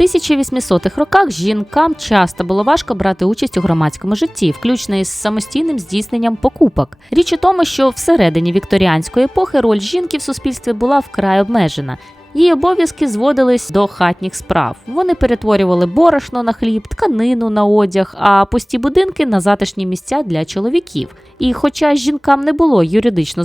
1800-х роках жінкам часто було важко брати участь у громадському житті, включно із самостійним здійсненням покупок. Річ у тому, що всередині вікторіанської епохи роль жінки в суспільстві була вкрай обмежена. Її обов'язки зводились до хатніх справ. Вони перетворювали борошно на хліб, тканину на одяг, а пусті будинки на затишні місця для чоловіків. І хоча жінкам не було юридично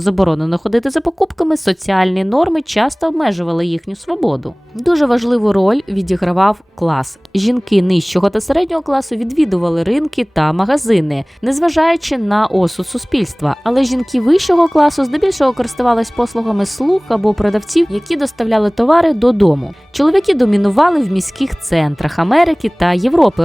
заборонено ходити за покупками, соціальні норми часто обмежували їхню свободу. Дуже важливу роль відігравав клас. Жінки нижчого та середнього класу відвідували ринки та магазини, незважаючи на осуд суспільства. Але жінки вищого класу здебільшого користувались послугами слуг або продавців, які доставляли товари додому. Чоловіки домінували в міських центрах Америки та Європи,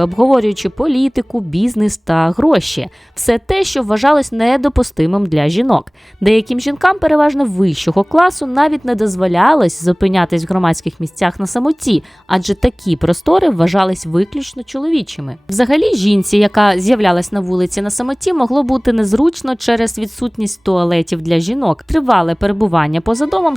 обговорюючи політику, бізнес та гроші, все те, що вважалось недопустимим для жінок. Деяким жінкам, переважно вищого класу, навіть не дозволялось зупинятись в громадських місцях на самоті, адже такі простори вважались виключно чоловічими. Взагалі, жінці, яка з'являлась на вулиці на самоті, могло бути незручно через відсутність туалетів для жінок. Тривале перебування поза домом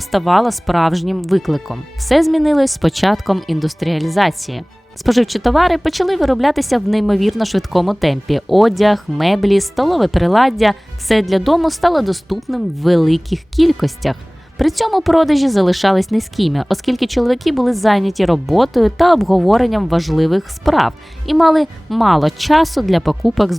ставало справжнім викликом. Все змінилось з початком індустріалізації. Споживчі товари почали вироблятися в неймовірно швидкому темпі. Одяг, меблі, столове приладдя все для дому стало доступним в великих кількостях. При цьому продажі залишались низькими, оскільки чоловіки були зайняті роботою та обговоренням важливих справ і мали мало часу для покупок з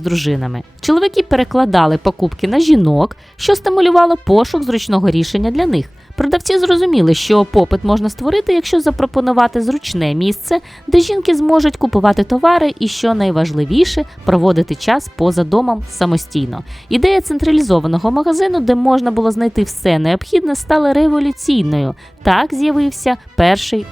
дружинами. Чоловіки перекладали покупки на жінок, що стимулювало пошук зручного рішення для них. Продавці зрозуміли, що попит можна створити, якщо запропонувати зручне місце, де жінки зможуть купувати товари і, що найважливіше, проводити час поза домом самостійно. Ідея централізованого магазину, де можна було знайти все необхідне, стала революційною. Так з'явився перший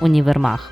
універмаг.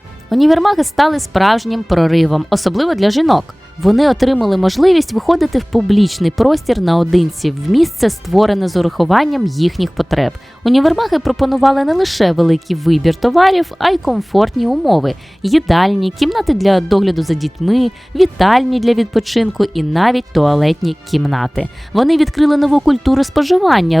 Універмаги стали справжнім проривом, особливо для жінок. Вони отримали можливість виходити в публічний простір наодинці в місце, створене з урахуванням їхніх потреб. Універмаги пропонували не лише великий вибір товарів, а й комфортні умови: їдальні, кімнати для догляду за дітьми, вітальні для відпочинку і навіть туалетні кімнати. Вони відкрили нову культуру споживання,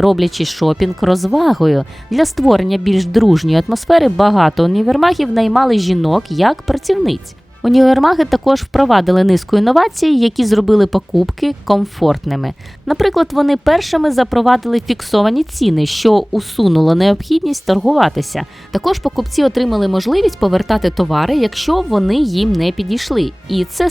роблячи шопінг розвагою. Для створення більш дружньої атмосфери багато універмагів наймали жінок як працівниць. Універмаги також впровадили низку інновацій, які зробили покупки комфортними. Наприклад, вони першими запровадили фіксовані ціни, що усунуло необхідність торгуватися. Також покупці отримали можливість повертати товари, якщо вони їм не підійшли, і це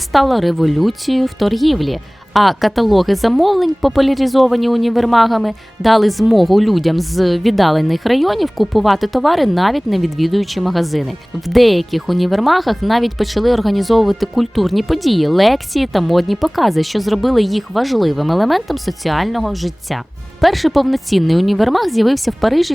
стало революцією в торгівлі. А каталоги замовлень, популяризовані універмагами, дали змогу людям з віддалених районів купувати товари, навіть не відвідуючи магазини. В деяких універмагах навіть почали організовувати культурні події, лекції та модні покази, що зробили їх важливим елементом соціального життя. Перший повноцінний універмаг з'явився в Парижі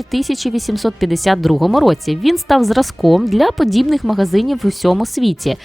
1852 році. Він став зразком для подібних магазинів в усьому світі.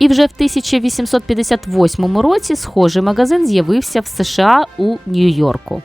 І вже в 1858 році схожий магазин з'явився в США у Нью-Йорку.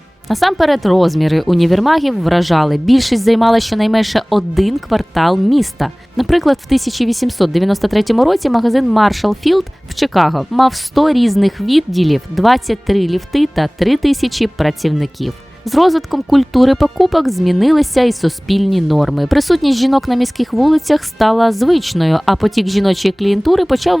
Насамперед, розміри універмагів вражали. Більшість займала щонайменше один квартал міста. Наприклад, в 1893 році магазин Marshall Field в Чикаго мав 100 різних відділів, 23 ліфти та 3 тисячі працівників. З розвитком культури покупок змінилися і суспільні норми. Присутність жінок на міських вулицях стала звичною, а потік жіночої клієнтури почав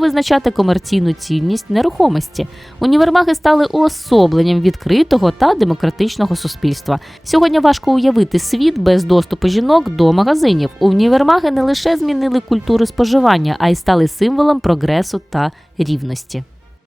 визначати комерційну цінність нерухомості. Універмаги стали уособленням відкритого та демократичного суспільства. Сьогодні важко уявити світ без доступу жінок до магазинів. Універмаги не лише змінили культуру споживання, а й стали символом прогресу та рівності.